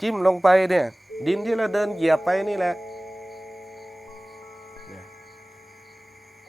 จิ้มลงไปเนี่ย ดินที่เราเดินเหยียบไปนี่แหละ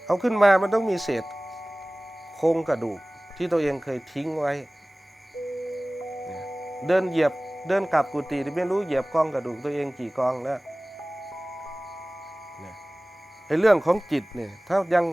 เอาขึ้นมามันต้องมีเศษโครงกระดูกที่ตัวเองเคยทิ้งไว้ เดินเหยียบเดินกลับกุฏิไม่รู้เหยียบกองกระดูกตัวเองกี่กองแล้วเนี่ยไอ้เรื่องของจิตเนี่ยถ้ายัง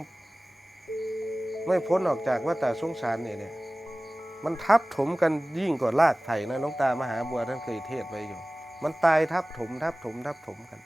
ไม่พ้นออกจากว่าตาสงสารเนี่ยเนี่ย มันทับถมกันยิ่งกว่ารากไผ่นะหลวงตามหาบัวท่านเคยเทศไว้อยู่ มันตายทับถมทับถมทับถมกัน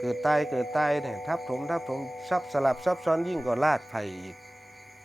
เกิดตายเกิดตายเนี่ยทับถมทับถมซับสลับซับซ้อนยิ่งกว่ารากไผ่อีก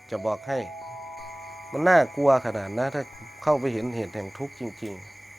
จะบอกให้ มันน่ากลัวขนาดนะถ้าเข้าไปเห็นเหตุแห่งทุกข์จริง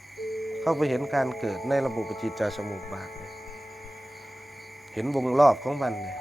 ๆ เข้าไปเห็นการเกิดในระบบปฏิจจสมุปบาทเนี่ยเห็นวงรอบของมันเนี่ย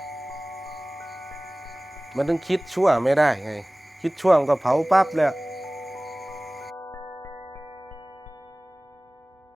มันต้องคิดชั่วไม่ได้ไง คิดชั่วก็เผาปั๊บแล้ว